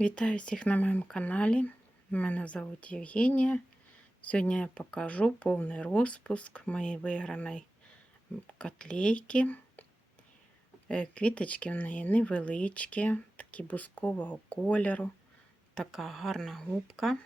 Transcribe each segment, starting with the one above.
Вітаю всіх на моєму каналі. Мене звуть Євгенія. Сьогодні я покажу повний розпуск моєї виграної котлейки. Е, Квіточки в неї невеличкі, такі бускового кольору, така гарна губка.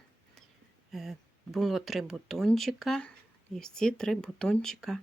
Е, Було три бутончика, і всі три бутончика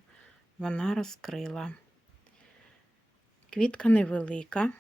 вона розкрила. Квітка невелика.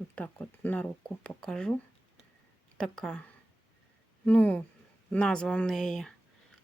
Отак от на руку покажу. Така, ну, назва в неї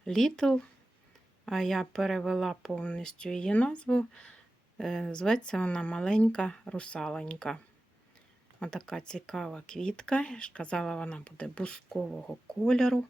Little, а я перевела повністю її назву. Е, Зветься вона маленька русаленька. Отака цікава квітка. Я ж казала, вона буде бускового кольору.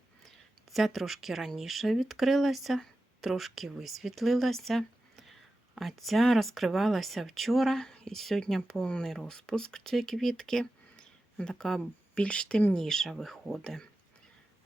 Ця трошки раніше відкрилася, трошки висвітлилася. А ця розкривалася вчора, і сьогодні повний розпуск цієї квітки. Така більш темніша виходить.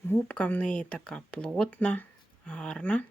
Губка в неї така плотна, гарна.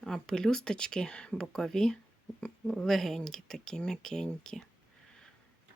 А пелюсточки бокові легенькі, такі м'якенькі.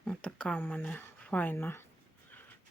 Отака в мене файна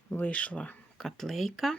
вийшла котлейка.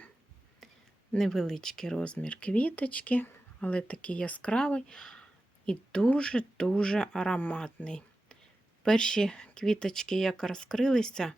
Невеличкий розмір квіточки, але такий яскравий і дуже-дуже ароматний. Перші квіточки, як розкрилися,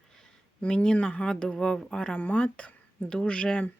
мені нагадував аромат дуже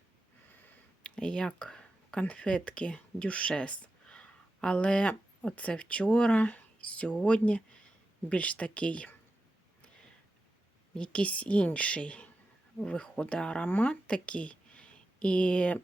як конфетки дюшес. Але оце вчора сьогодні більш такий якийсь інший виходить аромат такий. І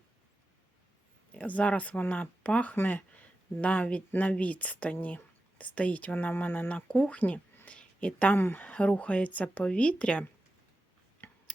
зараз вона пахне навіть на відстані. Стоїть вона в мене на кухні, і там рухається повітря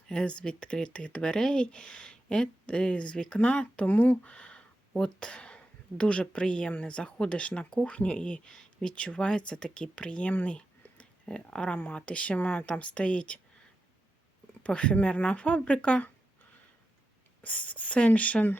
з відкритих дверей, е, з вікна, тому от дуже приємне. Заходиш на кухню і відчувається такий приємний е, аромат. І ще в мене там стоїть парфюмерна фабрика Сеншен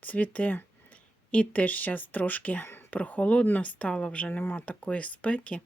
цвіте. І теж зараз трошки прохолодно стало, вже нема такої спеки.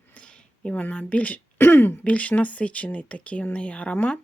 І вона більш більш насичений такий у неї аромат,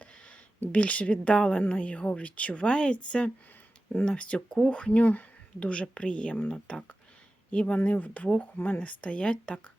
більш віддалено його відчувається на всю кухню. Дуже приємно так. І вони вдвох у мене стоять так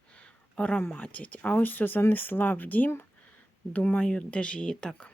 ароматять. А ось занесла в дім. Думаю, де ж її так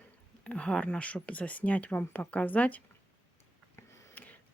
гарно, щоб засняти вам показати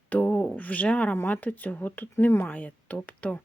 то вже аромату цього тут немає. Тобто,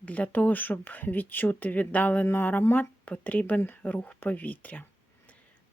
для того, щоб відчути віддалений аромат, потрібен рух повітря.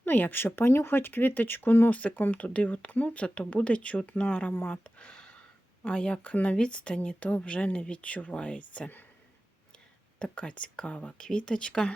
Ну, якщо понюхати квіточку носиком туди уткнуться, то буде чутно аромат. А як на відстані, то вже не відчувається. Така цікава квіточка.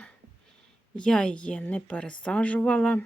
Я її не пересаджувала,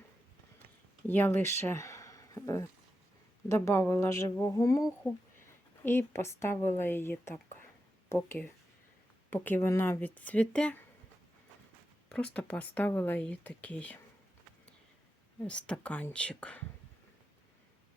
я лише е, Добавила живого моху і поставила її так, поки поки вона відцвіте, просто поставила її такий стаканчик.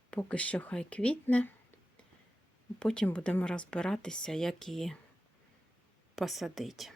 Поки що хай квітне, потім будемо розбиратися, як її посадити.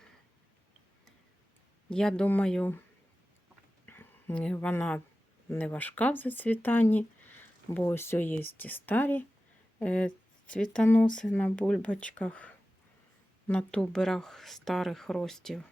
Я думаю, вона не важка в зацвітанні бо ось є ті старі е, цвітоноси на бульбочках, на туберах старих ростів.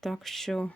Так що,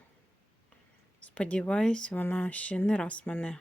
сподіваюсь, вона ще не раз мене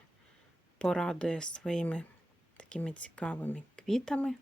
порадує своїми такими цікавими квітами.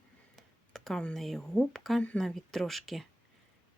Така в неї губка, навіть трошки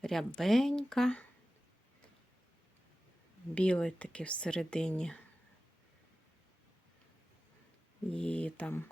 рябенька, білий такий всередині і там,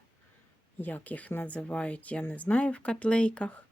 як їх називають, я не знаю в котлейках.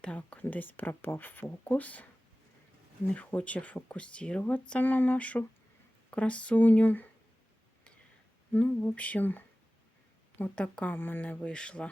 Так, десь пропав фокус. Не хоче фокусуватися на нашу красуню. Ну, в общем, отака в мене вийшла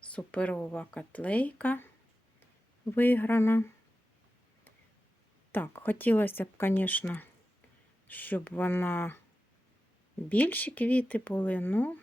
суперова котлейка виграна. Так, хотілося б, звісно, щоб вона більші квіти були, ну,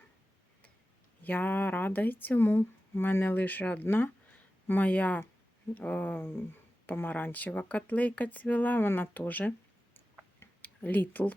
я рада й цьому. У мене лише одна моя о, помаранчева котлейка цвіла, вона теж Little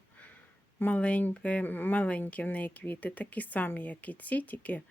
маленькі, маленькі в неї квіти, такі самі, як і ці, тільки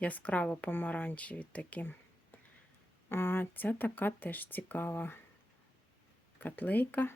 яскраво помаранчеві такі. А ця така теж цікава котлейка.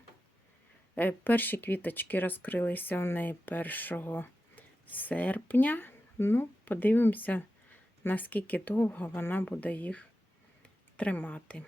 Е, Перші квіточки розкрилися у неї 1 серпня. Ну, подивимося, наскільки довго вона буде їх тримати.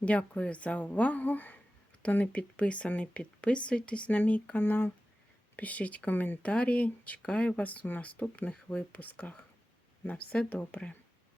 Дякую за увагу. Хто не підписаний, підписуйтесь на мій канал. Пишіть коментарі. Чекаю вас у наступних випусках. На все добре.